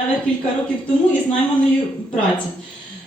Forever кілька років тому із найманої праці.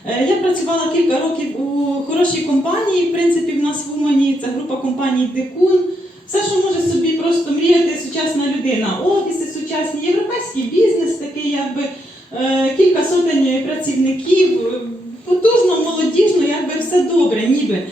Е, Я працювала кілька років у хорошій компанії, в принципі, в нас в Умані це група компаній Декун. Все, що може собі просто мріяти сучасна людина. Офіси сучасні, європейський бізнес, такий якби е, кілька сотень працівників, потужно, молодіжно, якби все добре, ніби.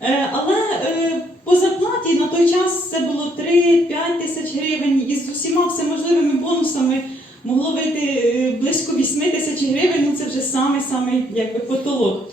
Е, Але е, по зарплаті на той час це було 3-5 тисяч гривень і з усіма всеможливими бонусами могло вийти е, близько 8 тисяч гривень, ну це вже самий-самий якби потолок.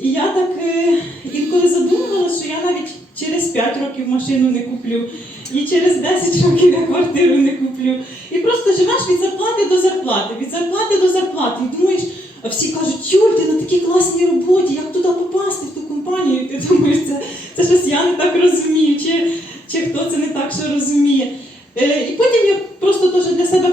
І я так е, інколи задумувалася, що я навіть через 5 років машину не куплю, і через 10 років я квартиру не куплю. І просто живеш від зарплати до зарплати, від зарплати до зарплати. І думаєш, а всі кажуть, Юль, ти на такій класній роботі, як туди попасти, в ту компанію? І ти думаєш, це, це щось я не так розумію, чи, чи хто це не так що розуміє. Е, І потім я просто теж для себе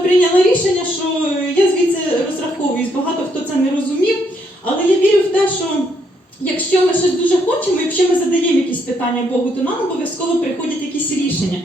прийняла рішення, що я звідси розраховуюсь. Багато хто це не розумів, але я вірю в те, що якщо ми щось дуже хочемо, якщо ми задаємо якісь питання Богу, то нам обов'язково приходять якісь рішення.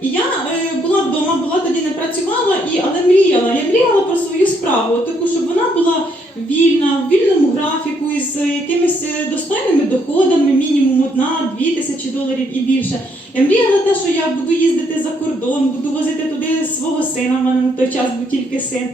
І я е, була вдома, була тоді не працювала, і, але мріяла. Я мріяла про свою справу, таку, щоб вона була вільна, в вільному графіку, із е, якимись е, достойними доходами, мінімум одна-дві тисячі доларів і більше. Я мріяла те, що я буду їздити за кордон, буду возити туди свого сина, в мене на той час був тільки син.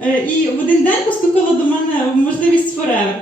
Е, І в один день постукала до мене можливість Forever.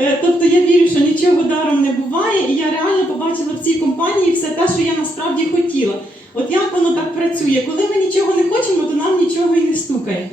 Е, Тобто я вірю, що нічого даром не буває, і я реально побачила в цій компанії все те, що я насправді хотіла. От як воно так працює? Коли ми нічого не хочемо, то нам нічого і не стукає.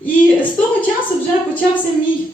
І з того часу вже почався мій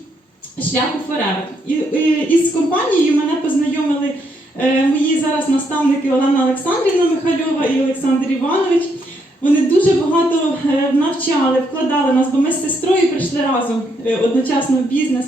шлях у Forever. І, і, із компанією мене познайомили е, мої зараз наставники Олена Олександрівна Михальова і Олександр Іванович. Вони дуже багато е, навчали, вкладали нас, бо ми з сестрою прийшли разом е, одночасно в бізнес.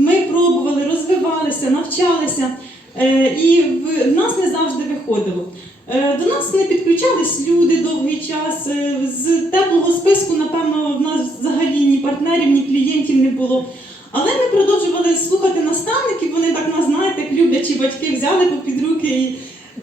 Ми пробували, розвивалися, навчалися, е, і в нас не завжди виходило. Е, До нас не підключались люди довгий час. е, З теплого списку, напевно, в нас взагалі ні партнерів, ні клієнтів не було. Але ми продовжували слухати наставників, вони так нас, знаєте, як люблячі батьки взяли попід руки і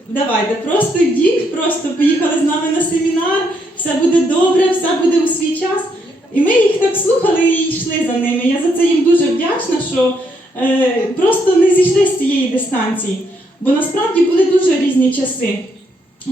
давайте, просто йдіть, просто поїхали з нами на семінар, все буде добре, все буде у свій час. І ми їх так слухали і йшли за ними. Я за це їм дуже вдячна, що е, просто не зійшли з цієї дистанції, бо насправді були дуже різні часи.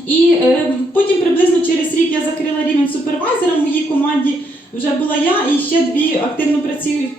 І е, потім приблизно через рік я закрила рівень супервайзера в моїй команді. Вже була я і ще дві активно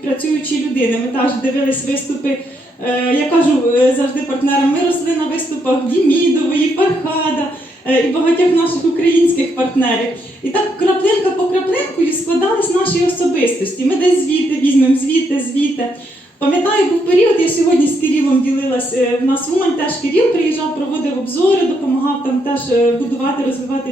працюючі людини. Ми теж дивились виступи. Е, я кажу е, завжди партнерам, ми росли на виступах Дімідової, Фархада е, і багатьох наших українських партнерів. І так краплинка по краплинкою складались наші особистості. Ми десь звідти візьмемо, звідти, звідти. Пам'ятаю, був період, я сьогодні з Кирилом ділилась. е, В нас в Умань теж Кирил приїжджав, проводив обзори, допомагав там теж е, будувати, розвивати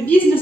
бізнес.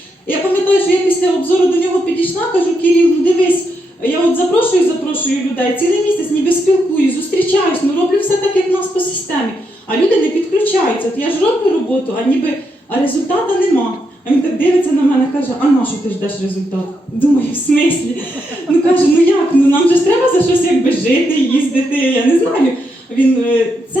Я пам'ятаю, що я після обзору до нього підійшла, кажу, Кирил, ну дивись, я от запрошую, запрошую людей, цілий місяць ніби спілкую, зустрічаюсь, ну роблю все так, як в нас по системі. А люди не підключаються. От я ж роблю роботу, а ніби а результату нема. А він так дивиться на мене, каже, а на що ти ждеш результат? Думаю, в смислі? Ну каже, ну як? Ну нам же ж треба за щось якби жити, їздити, я не знаю. Він е, це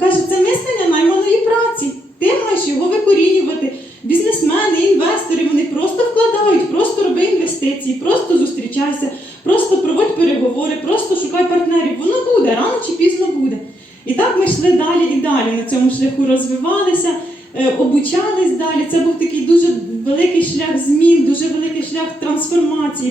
каже, це мислення найманої праці. Ти маєш його викорінювати. Бізнесмени, інвестори, вони просто вкладають, просто роби інвестиції, просто зустрічайся, просто проводь переговори, просто шукай партнерів. Воно буде, рано чи пізно буде. І так ми йшли далі і далі на цьому шляху розвивалися, е, обучались далі. Це був такий дуже великий шлях змін, дуже великий шлях трансформації,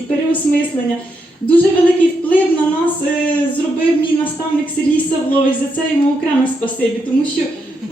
переосмислення. Дуже великий вплив на нас е, зробив мій наставник Сергій Савлович. За це йому окреме спасибі, тому що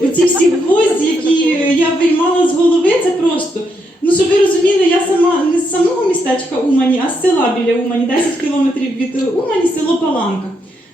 оці всі гвозді, які я виймала з голови, це просто. Ну, щоб ви розуміли, я сама не з самого містечка Умані, а з села біля Умані, 10 кілометрів від е, Умані, село Паланка.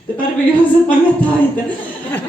Тепер ви його запам'ятаєте.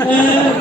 Е,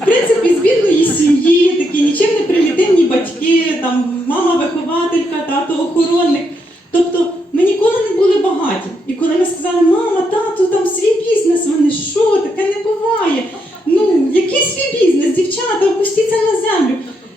в принципі, з бідної сім'ї, такі нічим не примітивні батьки, там мама вихователька, тато охоронник. Тобто ми ніколи не були багаті. І коли ми сказали, мама, тату, там свій бізнес, вони що, таке не буває. Ну, який свій бізнес, дівчата, опустіться на землю.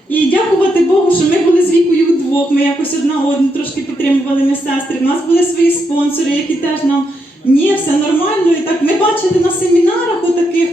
І дякувати Богу, що ми були з вікою ми якось одна одну трошки підтримували ми сестри. У нас були свої спонсори, які теж нам ні, все нормально. І так ми бачили на семінарах отаких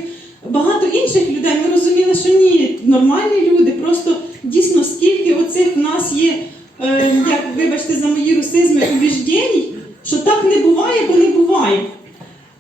багато інших людей. Ми розуміли, що ні, нормальні люди. Просто дійсно скільки оцих в нас є, е, як вибачте за мої русизми, убіждень, що так не буває, бо не буває.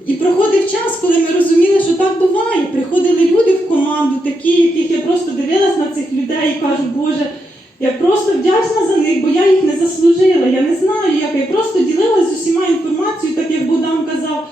І проходив час, коли ми розуміли, що так буває. Приходили люди в команду, такі, яких я просто дивилась на цих людей і кажу, Боже, я просто вдячна за них, бо я їх не заслужила. Я не знаю, як я просто ділилася з усіма інформацією, так як Богдан казав.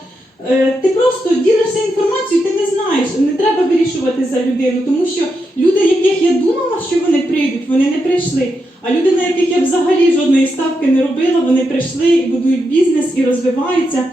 Е, Ти просто ділишся інформацією, ти не знаєш, не треба вирішувати за людину, тому що люди, яких я думала, що вони прийдуть, вони не прийшли. А люди, на яких я взагалі жодної ставки не робила, вони прийшли і будують бізнес і розвиваються.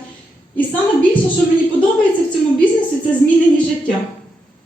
І саме більше, що мені подобається в цьому бізнесі, це змінені життя.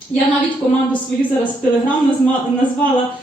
Я навіть команду свою зараз в Телеграм назва- назвала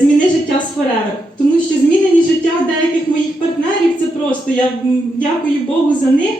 Зміни життя з Forever. Тому що змінені життя деяких моїх партнерів це просто я дякую Богу за них.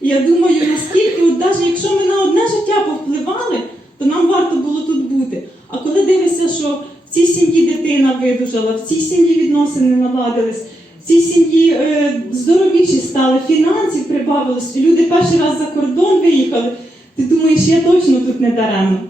І я думаю, наскільки, от навіть якщо ми на одне життя повпливали, то нам варто було тут бути. А коли дивишся, що в цій сім'ї дитина видужала, в цій сім'ї відносини наладились, в цій сім'ї е, здоровіші стали, фінансів прибавилось, люди перший раз за кордон виїхали, ти думаєш, я точно тут не даремно.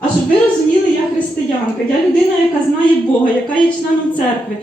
А щоб ви розуміли, я християнка, я людина, яка знає Бога, яка є членом церкви.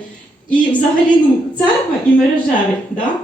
І взагалі, ну, церква і мережевий, да?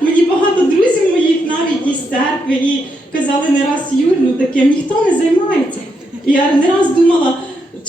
Мені багато друзів моїх навіть із церкви і казали не раз Юль, ну таким ніхто не займається. І я не раз думала,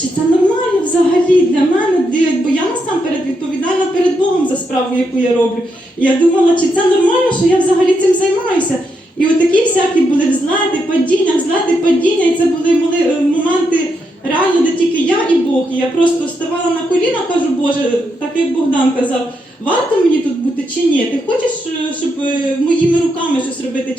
чи це нормально взагалі для мене, бо я насамперед відповідальна перед Богом за справу, яку я роблю. І я думала, чи це нормально, що я взагалі цим займаюся. І отакі всякі були взлети, падіння, взлети, падіння, і це були моли- е, моменти реально, де тільки я і Бог. І я просто ставала на коліна, кажу, Боже, так як Богдан казав, варто мені тут бути чи ні? Ти хочеш, е, щоб е, моїми руками щось робити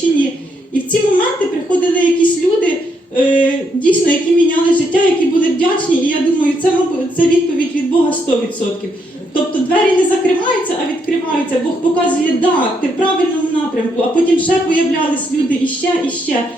чи ні? І в ці моменти приходили якісь люди, е, дійсно, які міняли життя, які були вдячні. І я думаю, це, це відповідь від Бога 100%. Тобто двері не закриваються, а відкриваються. Бог показує, да, ти в правильному напрямку, а потім ще появлялись люди іще, і ще.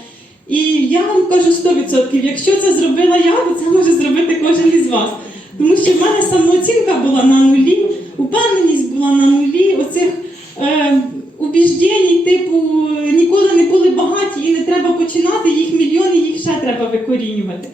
І я вам кажу 100%, якщо це зробила я, то це може зробити кожен із вас. Тому що в мене самооцінка була на нулі, упевненість була на нулі, оцих е, убіждень, типу, ніколи не були багаті і не треба починати, їх мільйони, їх ще треба викорінювати.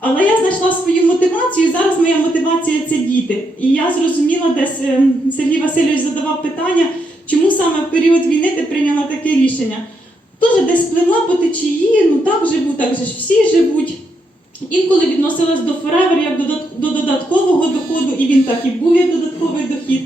Але я знайшла свою мотивацію, і зараз моя мотивація це діти. І я зрозуміла, десь е, Сергій Васильович задавав питання, чому саме в період війни ти прийняла таке рішення. Теж десь пливла по течії, ну так живу, так же ж всі живуть. Інколи відносилась до Forever як до, додат- до додаткового і він так і був як додатковий дохід.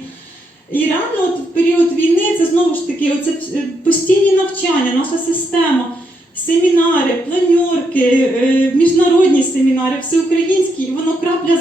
І реально, от в період війни це знову ж таки оце е, постійні навчання, наша система, семінари, планьорки, е, міжнародні семінари, всеукраїнські, і воно крапля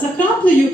за, краплею.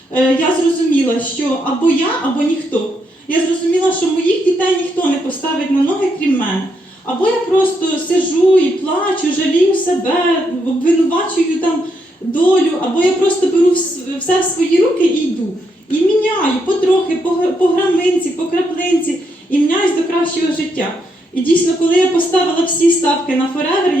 е, Я зрозуміла, що або я, або ніхто. Я зрозуміла, що моїх дітей ніхто не поставить на ноги, крім мене. Або я просто сижу і плачу, жалію себе, обвинувачую там долю, або я просто беру все в свої руки і йду. І міняю потрохи, по, граминці, по краплинці, і міняюсь до кращого життя. І дійсно, коли я поставила всі ставки на Forever,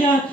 я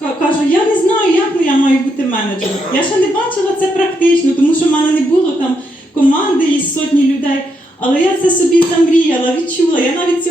кажу, я не знаю, як ну, я маю бути менеджером. Я ще не бачила це практично, тому що в мене не було там команди із сотні людей. Але я це собі замріяла, відчула. Я навіть